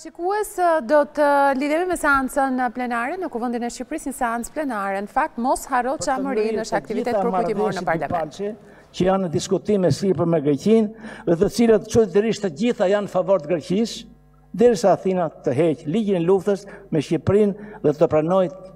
Shikues, do të lidhemi me seancën plenare në Kuvendin e Shqipërisë, një seancë plenare. Në fakt, Mos harro Çamërinë është aktivitet përkujtimor në parlament. Që janë në diskutim e sipër me Greqinë, dhe të cilat çuditërisht të gjitha janë në favor të Greqisë, Derisa Athina të heqë ligjin e luftës me Shqipërinë dhe të pranojë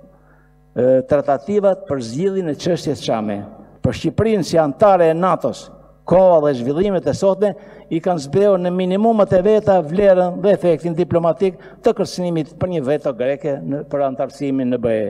tratativat për zgjidhjen e çështjes çame. Për Shqipërinë si anëtare e NATO-s, koha dhe zhvillimet e sotme i kanë zbehur në minimumat e veta vlerën dhe efektin diplomatik të kërcënimit për një veto greke në, për anëtarësimin në BE.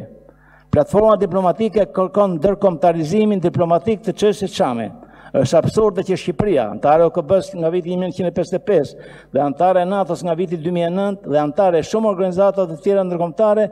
Platforma diplomatike kërkon ndërkombëtarizimin diplomatik të çështjes çame. Është absurde që Shqipëria, anëtare e OKB-së nga viti 1955 dhe anëtare e NATO-s nga viti 2009 dhe anëtare e shumë organizatave të tjera ndërkombëtare,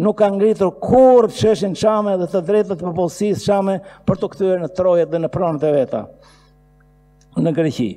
nuk ka ngritur kurrë çështjen çame dhe të drejtat e popullsisë çame për t'u kthyer në trojet dhe në pronat e veta. në Greqi.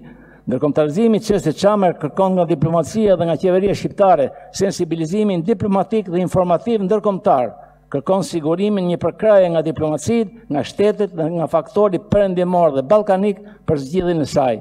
Ndërkombëtarizimi i çështjes çame kërkon nga diplomacia dhe nga qeveria shqiptare sensibilizimin diplomatik dhe informativ ndërkombëtar, kërkon sigurimin e një përkrahjeje nga diplomacitë, nga shtetet dhe nga faktori perëndimor dhe ballkanik për zgjidhjen e saj.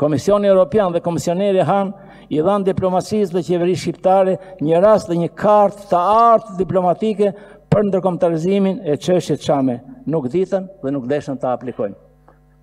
Komisioni Europian dhe Komisioneri Hahn i dhanë diplomacisë dhe qeverisë shqiptare një rast dhe një kartë të artë diplomatike për ndërkombëtarizimin e çështjes çame. Nuk ditën dhe nuk deshën ta aplikojnë.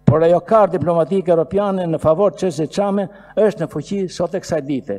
Por ajo kartë diplomatike europiane në favor të çështjes çame është në fuqi sot e kësaj dite.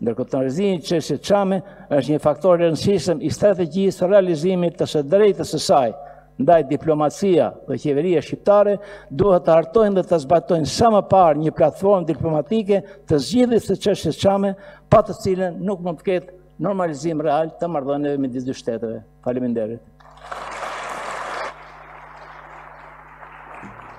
Ndërkombëtarizimi i çështjes çame është një faktor i rëndësishëm i strategjisë së realizimit të së drejtës së saj. Ndaj diplomacia dhe qeveria shqiptare duhet të hartojnë dhe të zbatojnë sa më parë një platformë diplomatike të zgjidhjes së çështjes çame, pa të cilën nuk mund të ketë normalizim real të marrëdhënieve midis dy shteteve. Faleminderit.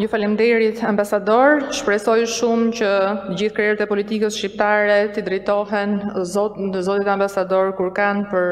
Ju faleminderit ambasador, shpresoj shumë që gjithë krerët e politikës shqiptare t'i drejtohen zot, zotit ambasador kur kanë për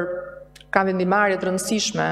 kanë vendimmarrje të rëndësishme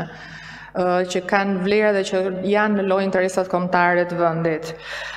që kanë vlera dhe që janë në lojë interesat kombëtare të vendit.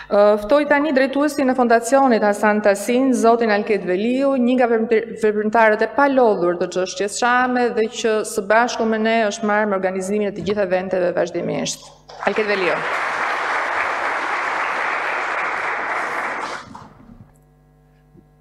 Ftoj tani drejtuesin e fondacionit Hasan Tahsin, zotin Alket Veliu, një nga veprimtarët e palodhur të çështjes çame dhe që së bashku me ne është marrë me organizimin e të gjitha eventeve vazhdimisht. Alket Veliu.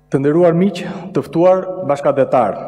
Të nderuar miq, të ftuar bashkatdhetarë.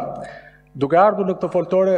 Duke ardhur në këtë foltore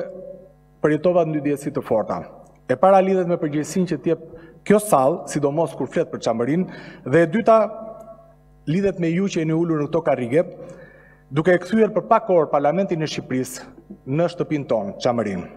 Përjetova dy ndjesi të forta. E para lidhet me përgjegjësinë që të jep kjo sallë, sidomos kur flet për Çamërinë, dhe e dyta lidhet me ju që jeni ulur në këto karrige, duke e kthyer për pak orë Parlamentin e Shqipërisë në shtëpinë tonë, Çamërinë.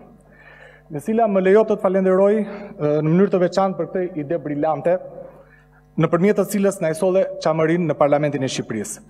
Mesila, më lejo të të falenderoj në mënyrë të veçantë për këtë ide brilante, nëpërmjet të cilës na e solle Çamërinë në Parlamentin e Shqipërisë.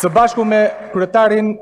Së bashku me kryetarin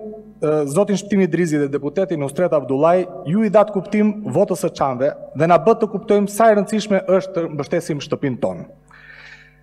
zotin Shpëtim Idrizi dhe deputetin Nusret Avdullaj, ju i datë kuptim votës së çamëve dhe na bëtë të kuptojmë sa e rëndësishme është të mbështesim shtëpinë tonë.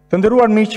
Të nderuar miq,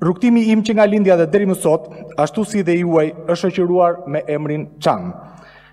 rrugëtimi im që nga lindja dhe deri më sot, ashtu si dhe i juaj, është shoqëruar me emrin çam.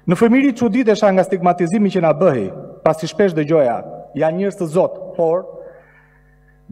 Në fëmijëri çuditesha nga stigmatizimi që na bëhej, pasi shpesh dëgjoja, janë njerëz të zotë, por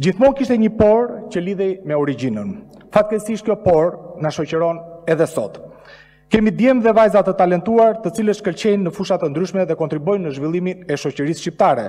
gjithmonë kishte një por që lidhej me origjinën. Fatkeqësisht kjo por na shoqëron edhe sot. Kemi djem dhe vajza të talentuar, të cilët shkëlqejnë në fusha të ndryshme dhe kontribuojnë në zhvillimin e shoqërisë shqiptare,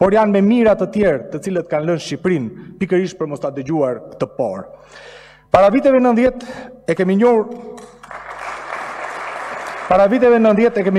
por janë me mijëra të tjerë të cilët kanë lënë Shqipërinë, pikërisht për mos ta dëgjuar këtë por. Para viteve 90 e kemi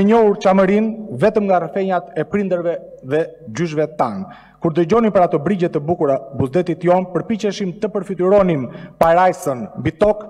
njohur Çamërinë vetëm nga rrëfenjat e prindërve dhe gjyshve tanë. Kur dëgjonim për ato brigje të bukura buzë detit Jon, përpiqeshim të përfytyronim parajsën mbi tokë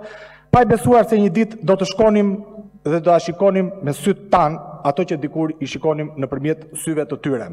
Pa e besuar se një ditë do të shkonim dhe do t'i shikonim me sytë tanë ato që dikur i shikonim nëpërmjet syve të tyre.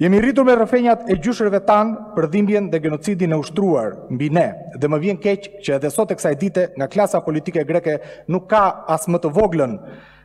Jemi rritur me rrëfenjat e gjyshërve tanë për dhimbjen dhe genocidin e ushtruar mbi ne dhe më vjen keq që edhe sot e kësaj dite nga klasa politike greke nuk ka as më të voglën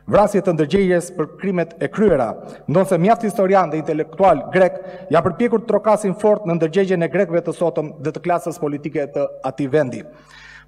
vrasje të ndërgjegjes për krimet e kryera, ndonëse mjaft historianë dhe intelektualë grekë janë përpjekur të trokasin fort në ndërgjegjen e grekëve të sotëm dhe të klasës politike të atij vendi.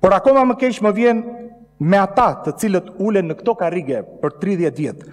Por akoma më keq më vjen me ata të cilët ulen në këto karrige për 30 vjet,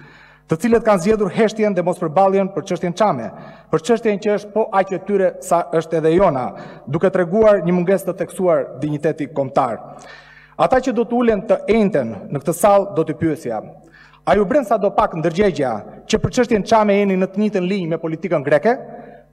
të cilët kanë zgjedhur heshtjen dhe mospërballjen për çështjen çame, për çështjen që është po aq e tyre sa është edhe jona, duke treguar një mungesë të theksuar dinjiteti kombëtar. Ata që do të ulen të enjten në këtë sallë do t'i pyesja, a ju bren sadopak ndërgjegja që për çështjen çame jeni në të njëjtën linjë me politikën greke,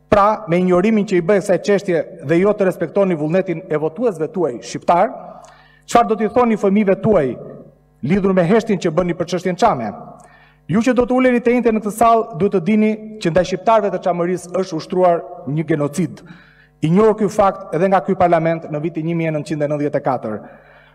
pra me injorimin që i bëhet kësaj çështje dhe jo të respektoni vullnetin e votuesve tuaj shqiptarë, çfarë do t'i thoni fëmijëve tuaj lidhur me heshtjen që bëni për çështjen çame? Ju që do të uleni të enjten në këtë sallë duhet të dini që ndaj shqiptarëve të Çamërisë është ushtruar një genocid. I njohur ky fakt edhe nga ky parlament në vitin një mijë e nëntëqind e nëntëdhjetë e katër.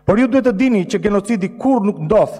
Por ju duhet të dini që genocidi kurrë nuk ndodh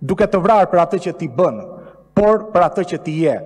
duke të vrarë për atë që ti bën, por për atë që ti je.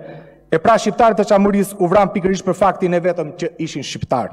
E pra shqiptarët e Çamërisë u vranë pikërisht për faktin e vetëm që ishin shqiptarë.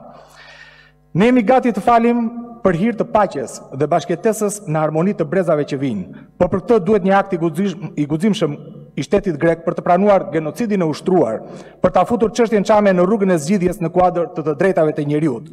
Ne jemi gati të falim për hir të paqes dhe bashkëjetesës në harmoni të brezave që vijnë. Por për këtë duhet një akt i guximshëm i shtetit grek për të pranuar genocidin e ushtruar, për ta futur çështjen çame në rrugën e zgjidhjes në kuadër të të drejtave të njeriut,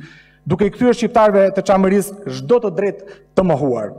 duke i kthyer shqiptarëve të Çamërisë çdo të drejtë të mohuar.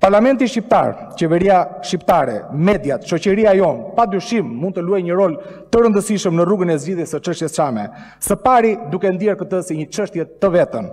Parlamenti shqiptar, qeveria shqiptare, mediat, shoqëria jonë, pa dyshim mund të luajë një rol të rëndësishëm në rrugën e zgjidhjes së çështjes çame. Së pari, duke ndjerë këtë si një çështje të vetën.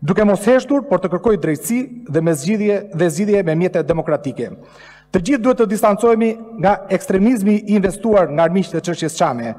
duke mos heshtur, por të kërkojë drejtësi dhe me zgjidhje dhe zgjidhje me mjete demokratike. Të gjithë duhet të distancohemi nga ekstremizmi i investuar nga armiqtë e çështjes çame.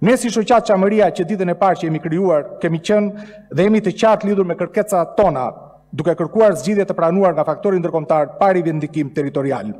Ne si shoqatë Çamëria që ditën e parë që jemi krijuar, kemi qenë dhe jemi të qartë lidhur me kërkecat tona, duke kërkuar zgjidhje të pranuar nga faktori ndërkombëtar pa rivendikim territorial.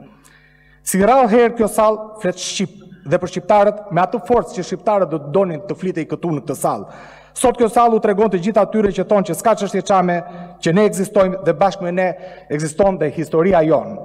Si rrallë herë kjo sallë flet shqip dhe për shqiptarët me atë forcë që shqiptarët do të donin të flitej këtu në këtë sallë. Sot kjo sallë u tregon të gjithë atyre që thonë që s'ka çështje çame, që ne ekzistojmë dhe bashkë me ne ekziston dhe historia jonë.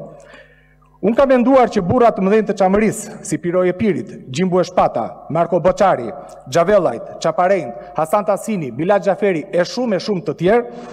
Unë kam menduar që burra të mëdhenj të Çamërisë, si Pirroja i Epirit, Gjin Bue Shpata, Marko Boçari, Xhavellajt, Çaparenjtë, Hasan Tahsini, Bilal Xhaferi e shumë e shumë të tjerë,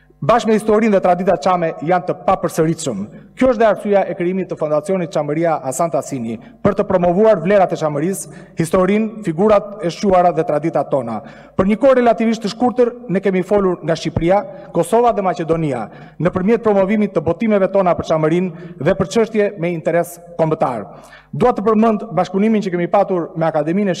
Bashkë me historinë dhe traditat çame janë të papërsëritshëm. Kjo është dhe arsyeja e krijimit të Fondacionit Çamëria Hasan Tahsini, për të promovuar vlerat e Çamërisë, historinë, figurat e shquara dhe traditat tona. Për një kohë relativisht të shkurtër ne kemi folur nga Shqipëria, Kosova dhe Maqedonia, nëpërmjet promovimit të botimeve tona për Çamërinë dhe për çështje me interes kombëtar. Dua të përmend bashkëpunimin që kemi patur me Akademinë e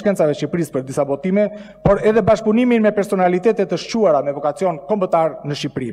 Shkencave të Shqipërisë për disa botime, por edhe bashkëpunimin me personalitete të shquara me vokacion kombëtar në Shqipëri.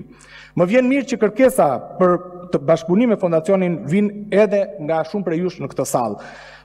Më vjen mirë që kërkesa për të bashkëpunim me fondacionin vijnë edhe nga shumë prej jush në këtë sallë.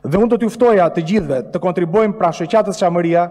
Dhe unë do t'ju ftoja të gjithëve të kontribuojmë pranë shoqatës Çamëria,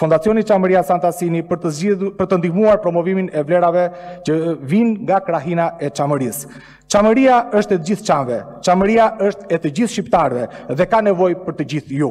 Fondacioni Çamëria Hasan Tahsini për të zgji për të ndihmuar promovimin e vlerave që vijnë nga krahina e Çamërisë. Çamëria është e të gjithë çamëve, Çamëria është e të gjithë shqiptarëve dhe ka nevojë për të gjithë ju.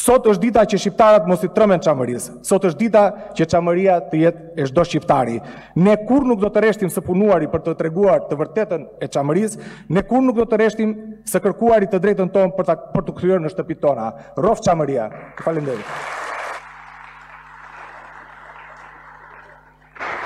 Sot është dita që shqiptarët mos i trëmben Çamërisë. Sot është dita që Çamëria të jetë e çdo shqiptari. Ne kurrë nuk do të reshtim së punuari për të treguar të vërtetën e Çamërisë, ne kurrë nuk do të reshtim së kërkuari të drejtën tonë për ta për t'u kthyer në shtëpitë tona. Rroftë Çamëria. Faleminderit.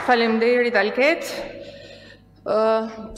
Faleminderit Alket.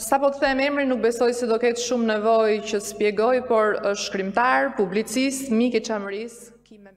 Sapo të them emrin, nuk besoj se do ketë shumë nevojë që të shpjegoj, por është shkrimtar, publicist, mik i Çamërisë, kime...